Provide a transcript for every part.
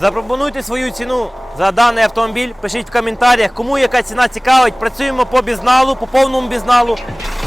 Запропонуйте свою ціну за даний автомобіль. Пишіть в коментарях, кому яка ціна цікавить. Працюємо по бізналу, по повному бізналу.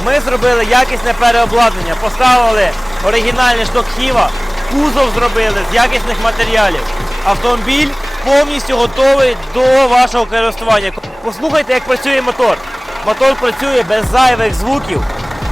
Ми зробили якісне переобладнання, поставили оригінальний шток Хіва, кузов зробили з якісних матеріалів. Автомобіль повністю готовий до вашого користування. Послухайте, як працює мотор. Мотор працює без зайвих звуків,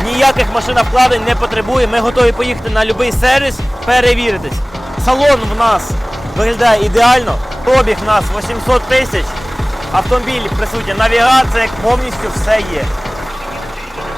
ніяких машиновкладень не потребує. Ми готові поїхати на будь-який сервіс, перевіритись. Салон в нас виглядає ідеально. Пробіг в нас 800 тисяч. Автомобіль присутня навігація, повністю все є.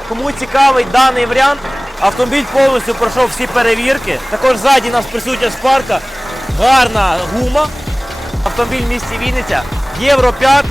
Кому цікавий даний варіант, автомобіль повністю пройшов всі перевірки. Також ззаді у нас присутня спарка, гарна гума. Автомобіль в місті Вінниця, Євро 5,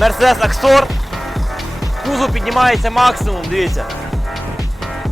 Mercedes Axor. Кузов піднімається максимум, дивіться.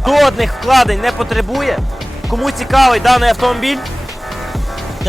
Жодних вкладень не потребує. Кому цікавий даний автомобіль,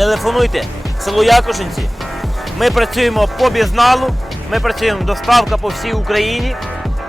телефонуйте село Якушинці. Ми працюємо по бізналу, ми працюємо доставка по всій Україні.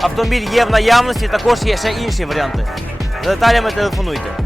Автомобіль є в наявності, також є ще інші варіанти. За деталями телефонуйте.